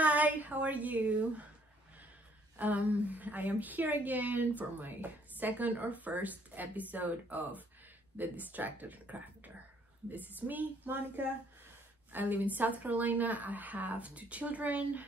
Hi, how are you? Um, I am here again for my second or first episode of The Distracted Crafter. This is me, Monica. I live in South Carolina. I have two children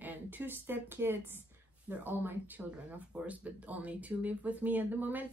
and two stepkids. They're all my children, of course, but only two live with me at the moment.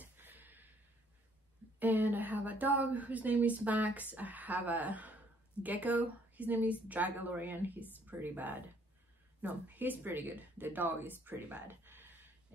And I have a dog whose name is Max. I have a gecko. His name is Dragalorian. He's pretty bad. No, he's pretty good. The dog is pretty bad.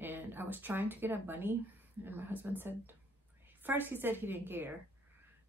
And I was trying to get a bunny and my husband said, first he said he didn't care.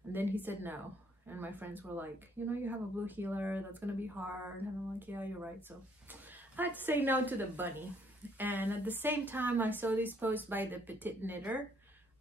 And then he said no. And my friends were like, you know, you have a blue heeler, That's to be hard. And I'm like, yeah, you're right. So I had to say no to the bunny. And at the same time, I saw this post by the Petite Knitter.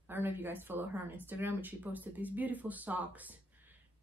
I don't know if you guys follow her on Instagram, but she posted these beautiful socks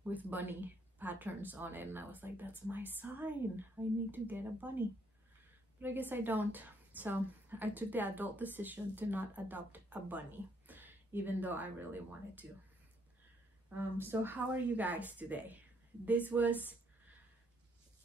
with bunny patterns on it. And I was like, that's my sign. I need to get a bunny. But I guess I don't. So I took the adult decision to not adopt a bunny, even though I really wanted to. Um, so how are you guys today? This was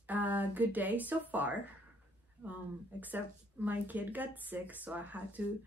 a good day so far, um, except my kid got sick, so I had to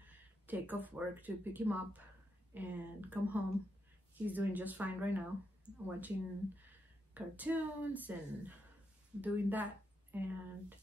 take off work to pick him up and come home. He's doing just fine right now, watching cartoons and doing that and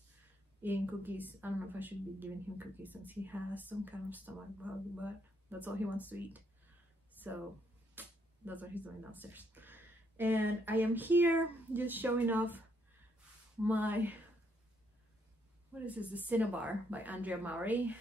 eating cookies. I don't know if I should be giving him cookies since he has some kind of stomach bug, but that's all he wants to eat. So that's what he's doing downstairs. And I am here just showing off my what is this? The Cinnabar by Andrea Mowry.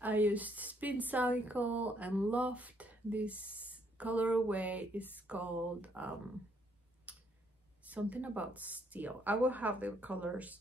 I used Spin Cycle and Loft. This colorway is called um, something about steel. I will have the colors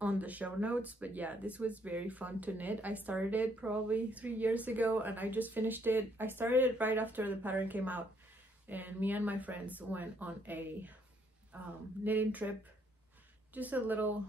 on the show notes, but yeah, this was very fun to knit. I started it probably three years ago and I just finished it. I started it right after the pattern came out and me and my friends went on a um, knitting trip, just a little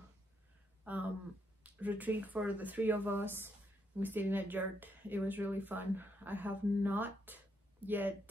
um, retreat for the three of us. We stayed in a yurt. It was really fun. I have not yet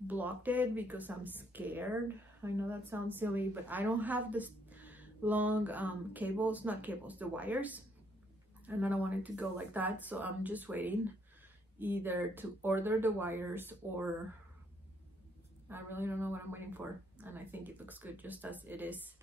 blocked it because I'm scared. I know that sounds silly, but I don't have this long um, cables, not cables, the wires. And I don't want it to go like that. So I'm just waiting either to order the wires or I really don't know what I'm waiting for. And I think it looks good just as it is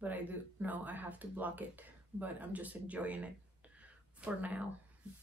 but I do know I have to block it but I'm just enjoying it for now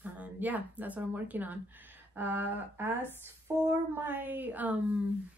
and yeah that's what I'm working on uh, as for my um,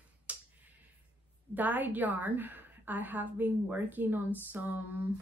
dyed yarn I have been working on some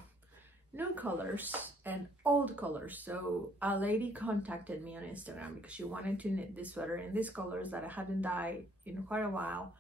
new colors and old colors so a lady contacted me on Instagram because she wanted to knit this sweater in these colors that I hadn't dyed in quite a while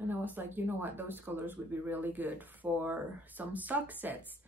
and I was like, you know what, those colors would be really good for some sock sets.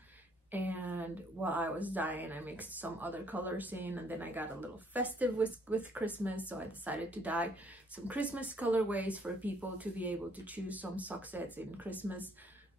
And while I was dyeing, I mixed some other colors in and then I got a little festive with, with Christmas. So I decided to dye some Christmas colorways for people to be able to choose some sock sets in Christmas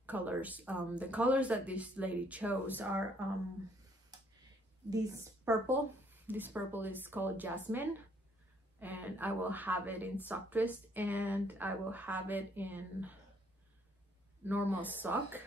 colors. Um, the colors that this lady chose are um, this purple. This purple is called Jasmine and I will have it in sock twist and I will have it in normal sock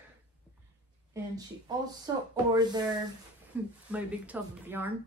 and she also ordered my big tub of yarn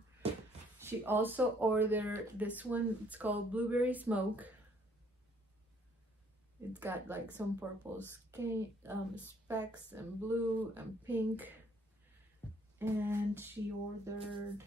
she also ordered this one it's called blueberry smoke it's got like some purple skin, um, specks and blue and pink. And she ordered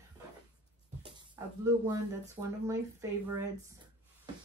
a blue one that's one of my favorites.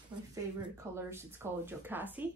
My favorite colors. It's called Jocassee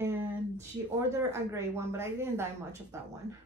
and she ordered a gray one but I didn't dye much of that one.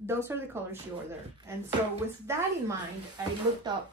Those are the colors she ordered. And so with that in mind I looked up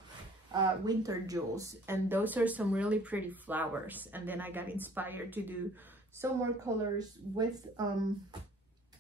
uh, winter jewels and those are some really pretty flowers and then I got inspired to do some more colors with um,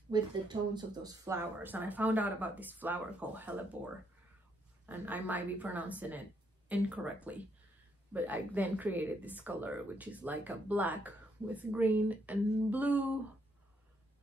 with the tones of those flowers. And I found out about this flower called hellebore. And I might be pronouncing it incorrectly. But I then created this color, which is like a black with green and blue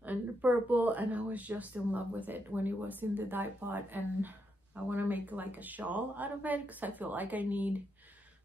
and purple. And I was just in love with it when it was in the dye pot. And I want to make like a shawl out of it because I feel like I need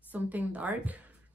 something dark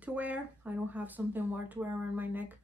to wear. I don't have something more to wear around my neck.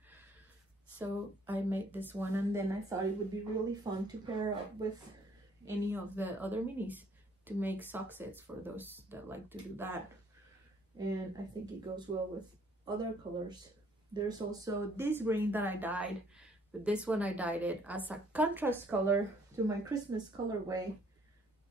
So I made this one and then I thought it would be really fun to pair up with any of the other minis to make sock sets for those that like to do that. And I think it goes well with other colors. There's also this green that I dyed, but this one I dyed it as a contrast color to my Christmas colorway.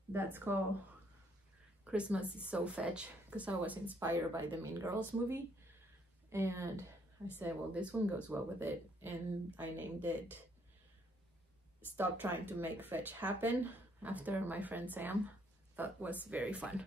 That's called Christmas is So Fetch because I was inspired by the Mean Girls movie. And I said, well, this one goes well with it. And I named it Stop Trying to Make Fetch Happen after my friend Sam. That was very fun.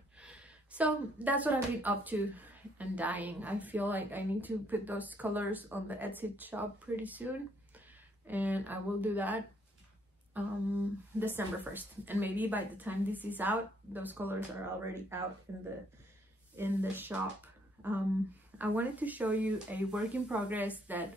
So that's what I've been up to and dyeing I feel like I need to put those colors on the Etsy shop pretty soon. And I will do that um december 1st and maybe by the time this is out those colors are already out in the in the shop. Um i wanted to show you a work in progress that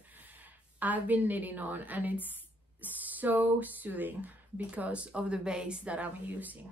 i've been knitting on and it's so soothing because of the base that i'm using.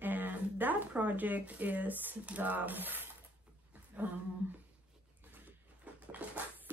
And that project is the um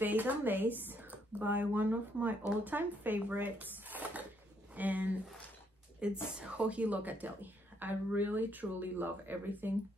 and lace by one of my all-time favorites and it's Joji Locatelli. I really truly love everything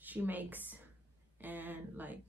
she makes and like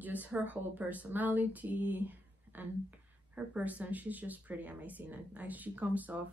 just her whole personality and her person she's just pretty amazing and I, she comes off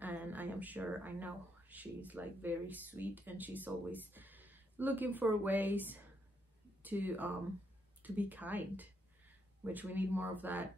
and I am sure I know she's like very sweet and she's always looking for ways to um to be kind which we need more of that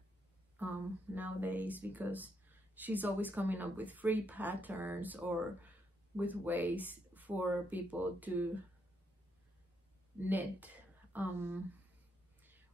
um nowadays because she's always coming up with free patterns or with ways for people to knit um,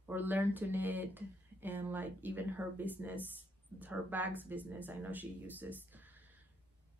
or learn to knit and like even her business her bags business. I know she uses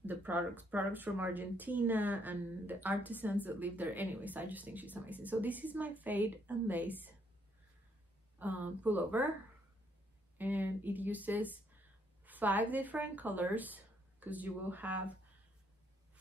the products products from argentina and the artisans that live there. Anyways i just think she's amazing. So this is my fade and lace um, pullover. And it uses five different colors because you will have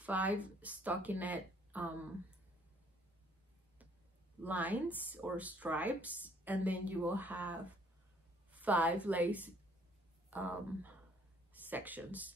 five stockinette um, lines or stripes and then you will have five lace um, sections.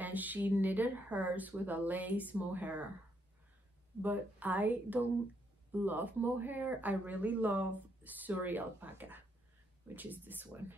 And she knitted hers with a lace mohair. But I don't love mohair. I really love Suri alpaca which is this one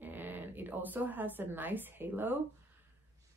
and it also has a nice halo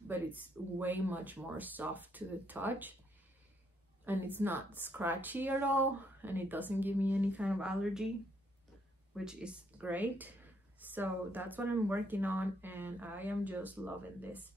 but it's way much more soft to the touch. And it's not scratchy at all and it doesn't give me any kind of allergy which is great. So that's what I'm working on and I am just loving this.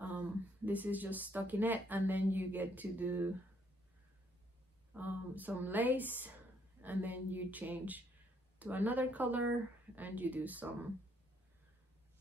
Um, this is just stockinette and then you get to do um, some lace and then you change to another color and you do some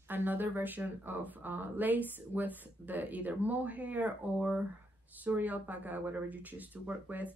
another version of uh, lace with the either mohair or suri alpaca, whatever you choose to work with.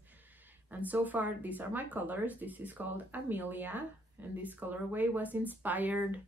And so far, these are my colors. This is called Amelia, and this colorway was inspired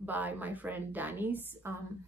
by my friend Danny's um,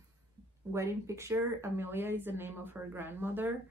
wedding picture. Amelia is the name of her grandmother.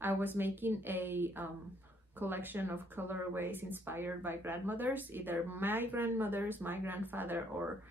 I was making a um, collection of colorways inspired by grandmothers, either my grandmother's, my grandfather, or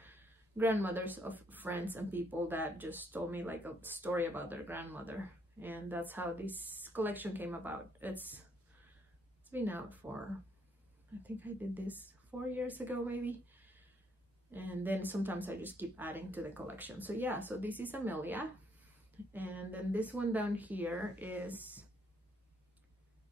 grandmothers of friends and people that just told me like a story about their grandmother. And that's how this collection came about. It's it's been out for i think i did this four years ago maybe. And then sometimes i just keep adding to the collection. So yeah so this is amelia. And then this one down here is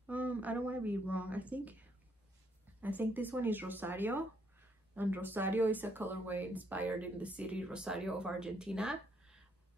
um i don't want to be wrong. I think i think this one is rosario and Rosario is a colorway inspired in the city Rosario of Argentina.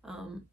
Um,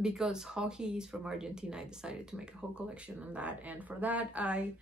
because Joji is from Argentina, I decided to make a whole collection on that. And for that, I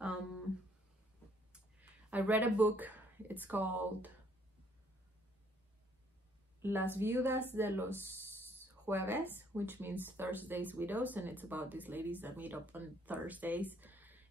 um, I read a book. It's called Las Viudas de los Jueves, which means Thursday's widows, and it's about these ladies that meet up on Thursdays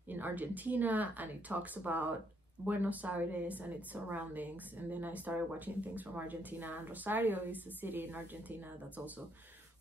in Argentina, and it talks about Buenos Aires and its surroundings. And then I started watching things from Argentina. And Rosario is a city in Argentina that's also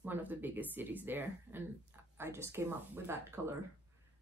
one of the biggest cities there. And I just came up with that color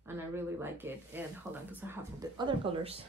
and I really like it. And hold on, because I have the other colors.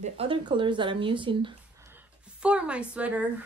the other colors that I'm using for my sweater,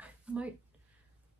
I might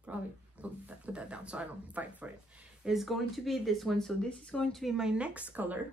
probably put that, put that down so I don't fight for it, is going to be this one. So this is going to be my next color.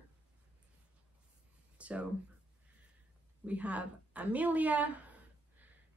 So we have Amelia,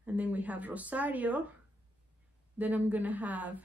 and then we have Rosario. Then I'm gonna have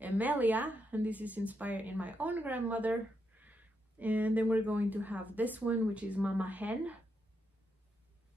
Emilia, and this is inspired in my own grandmother. And then we're going to have this one, which is Mama Hen.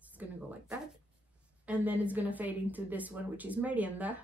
It's gonna go like that. And then it's gonna fade into this one, which is Merienda,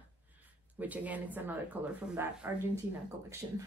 which again, it's another color from that Argentina collection.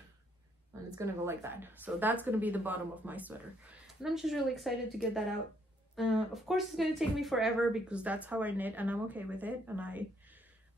And it's gonna go like that. So that's gonna be the bottom of my sweater. And I'm just really excited to get that out. Uh, of course, it's gonna take me forever because that's how I knit and I'm okay with it. And I,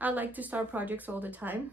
I like to start projects all the time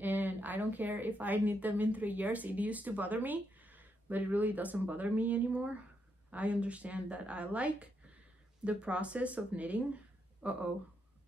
and I don't care if I knit them in three years. It used to bother me, but it really doesn't bother me anymore. I understand that I like the process of knitting. Uh-oh.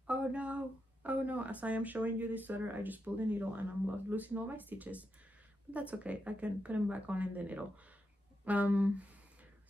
Oh no. Oh no. As I am showing you this sweater, I just pulled the needle and I'm losing all my stitches. But that's okay. I can put them back on in the needle. Um,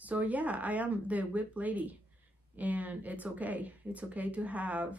so yeah, I am the WIP lady and it's okay. It's okay to have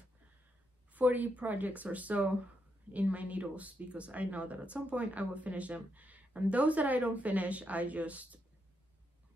40 projects or so in my needles because I know that at some point I will finish them. And those that I don't finish, I just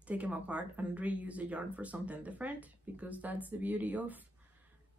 take them apart and reuse the yarn for something different because that's the beauty of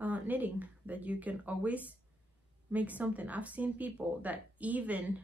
uh, knitting, that you can always make something. I've seen people that even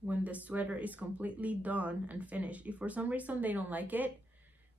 when the sweater is completely done and finished, if for some reason they don't like it,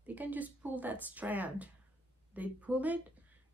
they can just pull that strand. They pull it,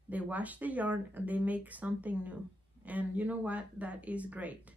they wash the yarn, and they make something new. And you know what? That is great.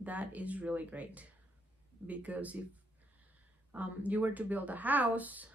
That is really great. Because if um, you were to build a house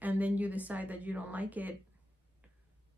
and then you decide that you don't like it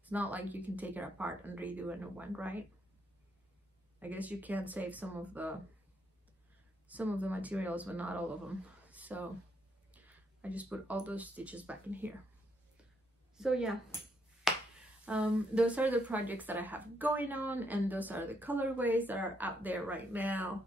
it's not like you can take it apart and redo a new one right? I guess you can save some of the some of the materials but not all of them so I just put all those stitches back in here so yeah um, those are the projects that I have going on and those are the colorways that are out there right now.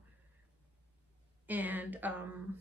And um,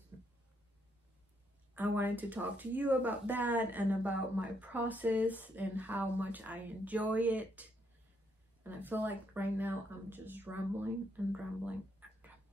I wanted to talk to you about that and about my process and how much I enjoy it. And I feel like right now I'm just rambling and rambling and rambling.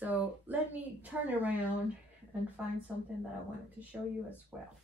So let me turn around and find something that I wanted to show you as well.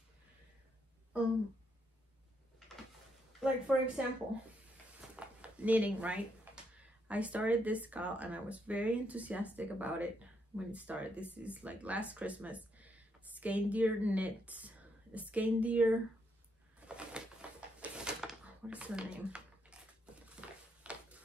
Um, like for example, knitting, right? I started this scarf and I was very enthusiastic about it when it started. This is like last Christmas. Skeindeer Knits. Skeindeer. What is her name?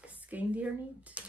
Skeindeer Knit.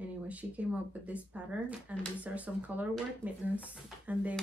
Anyway, she came up with this pattern and these are some color work mittens and they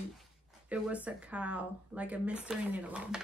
it was a cow, like a mystery knit along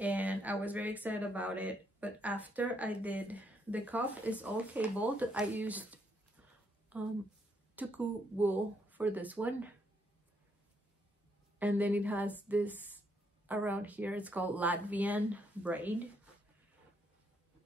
and I was very excited about it. But after I did, the cuff is all cabled. I used um, Tuku wool for this one. And then it has this around here. It's called Latvian braid.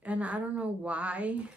And I don't know why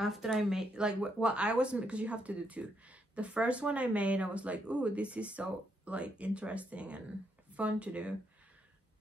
after I made, like, well, I wasn't, because you have to do two. The first one I made, I was like, ooh, this is so, like, interesting and fun to do.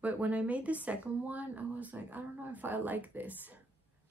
But when I made the second one, I was like, I don't know if I like this.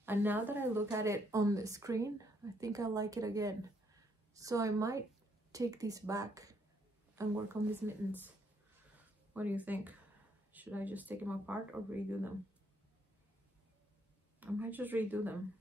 And now that I look at it on the screen, I think I like it again. So I might take these back and work on these mittens. What do you think? Should I just take them apart or redo them? I might just redo them.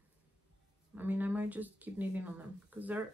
I mean, I might just keep knitting on them because they're,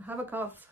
I have a cough.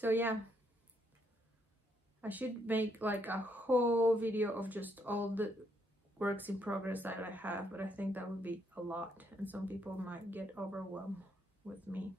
So yeah, I should make like a whole video of just all the works in progress that I have, but I think that would be a lot and some people might get overwhelmed with me.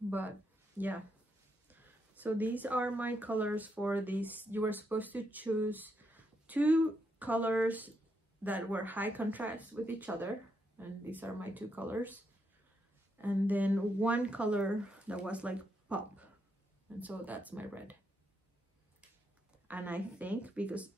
But yeah, so these are my colors for these. You were supposed to choose two colors that were high contrast with each other and these are my two colors and then one color that was like pop and so that's my red and I think because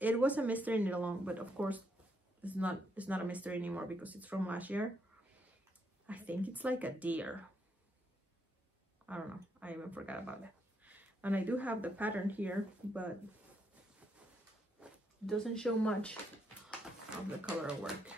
it was a mystery knit along but of course it's not it's not a mystery anymore because it's from last year I think it's like a deer I don't know. I even forgot about that. And I do have the pattern here, but it doesn't show much of the color work.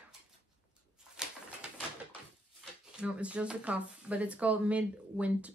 No, it's just the cuff, but it's called Mid-Wind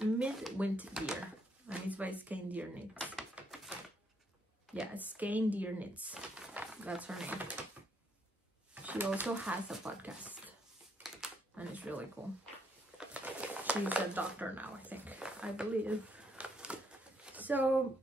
Mid-Wind Deer. And it's by Skeindeer Knits. Yeah, Skeindeer Knits. That's her name. She also has a podcast. And it's really cool. She's a doctor now, I think. I believe. So,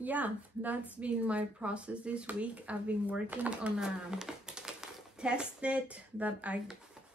yeah, that's been my process this week. I've been working on a test knit that I,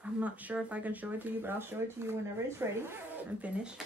I'm not sure if I can show it to you, but I'll show it to you whenever it's ready and finished.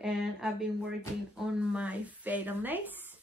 And I've been working on my fade and lace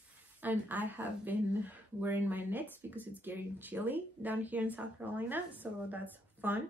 and I have been wearing my knits because it's getting chilly down here in South Carolina so that's fun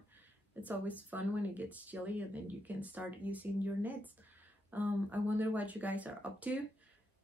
it's always fun when it gets chilly and then you can start using your knits um, I wonder what you guys are up to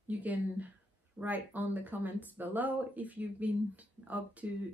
you can write on the comments below if you've been up to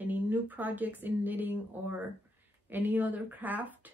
any new projects in knitting or any other craft.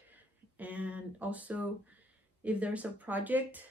And also if there's a project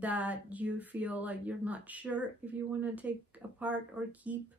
that you feel like you're not sure if you want to take apart or keep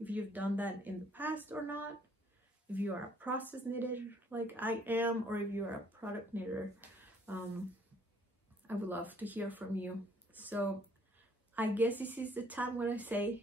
if you've done that in the past or not if you are a process knitter like I am or if you are a product knitter um, I would love to hear from you. So I guess this is the time when I say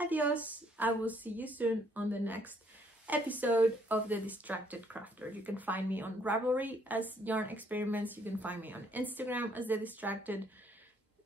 adios I will see you soon on the next episode of the Distracted Crafter. You can find me on Ravelry as Yarn Experiments. You can find me on Instagram as The Distracted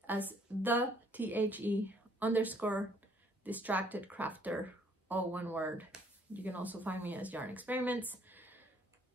as the T-H-E underscore distracted crafter, all one word. You can also find me as Yarn Experiments.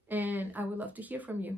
And I would love to hear from you.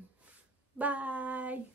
Bye!